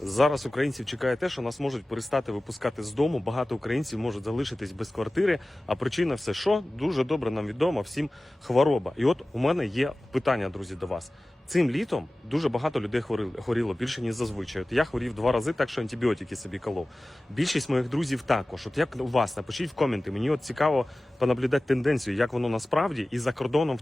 Зараз українців чекає те, що нас можуть перестати випускати з дому. Багато українців можуть залишитись без квартири. А причина все що дуже добре нам відомо всім хвороба. І от у мене є питання, друзі, до вас. Цим літом дуже багато людей хворили, хворіло більше ніж зазвичай. От я хворів два рази, так що антибіотики собі колов. Більшість моїх друзів також. От як у вас напишіть в коменти. Мені от цікаво понаблюдати тенденцію, як воно насправді і за кордоном в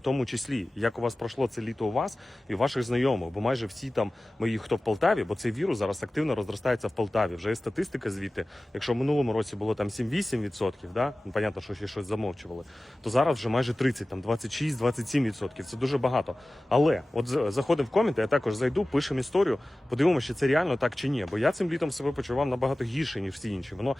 тому числі, як у вас пройшло це літо у вас і у ваших знайомих, бо майже всі там мої, хто в Полтаві, бо цей вірус зараз активно розростається в Полтаві. Вже є статистика звідти. Якщо в минулому році було там 7-8%, да? ну, понятно, що ще щось замовчували, то зараз вже майже 30, там 26-27%. Це дуже багато. Але от з- заходимо в коменти, я також зайду, пишемо історію, подивимося, чи це реально так чи ні. Бо я цим літом себе почував набагато гірше, ніж всі інші. Воно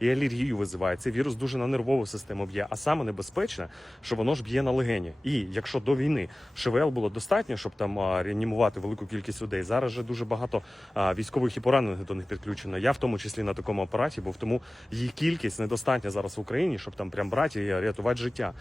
і алергію визиває. Цей вірус дуже на нервову систему б'є. А саме небезпечне, що воно ж б'є на легені. І якщо до війни ШВЛ було достатньо, щоб там реанімувати велику кількість людей, зараз же дуже багато військових і поранених до них підключено. Я в тому числі на такому апараті був, тому їх кількість недостатня зараз в Україні, щоб там прям брати і рятувати життя.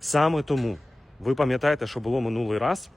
Саме тому ви пам'ятаєте, що було минулий раз.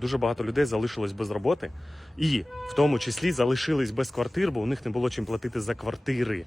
Дуже багато людей залишилось без роботи, і в тому числі залишились без квартир, бо у них не було чим платити за квартири.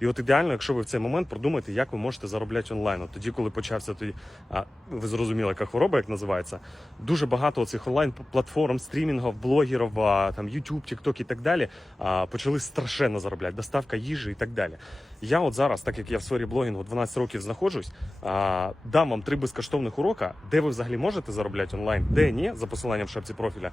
І от ідеально, якщо ви в цей момент продумаєте, як ви можете заробляти онлайн. От тоді, коли почався тоді, а ви зрозуміли, яка хвороба, як називається, дуже багато цих онлайн платформ, стрімінгів, блогерів, а, там YouTube, TikTok і так далі, а, почали страшенно заробляти, доставка їжі і так далі. Я от зараз, так як я в сфері блогінгу 12 років знаходжусь, а, дам вам три безкоштовних урока, де ви взагалі можете заробляти онлайн, де ні, за посиланням в шапці профіля,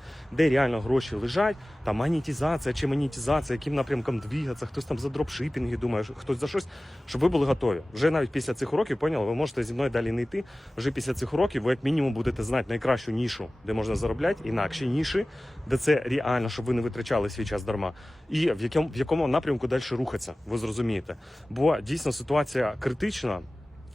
де реально гроші лежать, там монетизація чи монетизація, яким напрямком двігатися, хтось там за дропшипінги думає, хтось за щось, щоб ви були готові. Вже навіть після цих уроків, поняли, ви можете зі мною далі не йти. Вже після цих уроків ви як мінімум будете знати найкращу нішу, де можна заробляти, інакші ніші, де це реально, щоб ви не витрачали свій час дарма. І в якому, в якому напрямку далі рухатися, ви зрозумієте. Бо дійсно ситуація критична.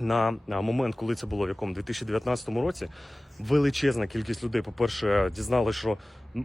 На, момент, коли це було в якому 2019 році, величезна кількість людей, по-перше, дізналися, що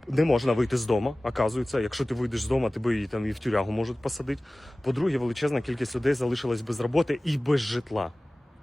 не можна вийти з дому, оказується. Якщо ти вийдеш з дому, тебе і там і в тюрягу можуть посадити. По-друге, величезна кількість людей залишилась без роботи і без житла.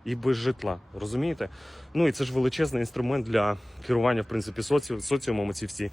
І без житла, розумієте? Ну і це ж величезний інструмент для керування, в принципі, соці... соціумом. Ці всі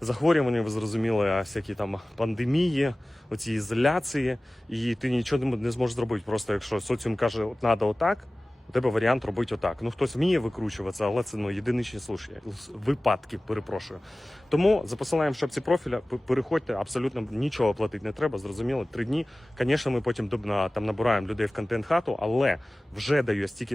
захворювання, ви зрозуміли, всякі там пандемії, оці ізоляції, і ти нічого не- зможеш зробити. Просто якщо соціум каже, от треба отак, тебе варіант робити отак. Ну хтось вміє викручуватися, але це ну єдиничні слушання, випадки, перепрошую. Тому за посиланням в шапці профіля переходьте, абсолютно нічого платити не треба. Зрозуміло, три дні. Звісно, ми потім там набираємо людей в контент хату, але вже даю стільки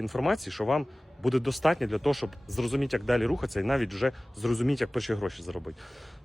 інформації, що вам буде достатньо для того, щоб зрозуміти, як далі рухатися, і навіть вже зрозуміти, як перші гроші заробити.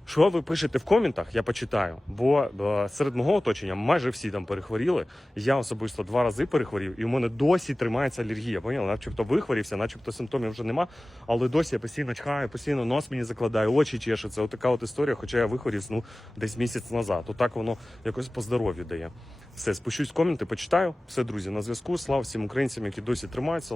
Що ви пишете в коментах, я почитаю, бо е, серед мого оточення майже всі там перехворіли. Я особисто два рази перехворів, і у мене досі тримається алергія. Поняли? Начебто вихворівся, начебто симптомів вже нема, але досі я постійно чхаю, постійно нос мені закладає, очі чешеться. Отака от історія, хоча я вихворів ну, десь місяць назад. Отак воно якось по здоров'ю дає. Все, спущусь в коменти, почитаю. Все, друзі, на зв'язку. Слава всім українцям, які досі тримаються,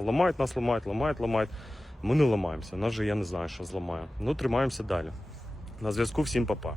ламають нас, ламають, ламають, ламають, ламають. Ми не ламаємося. Нас же я не знаю, що зламає. Ну, тримаємося далі. На зв'язку всім па-па.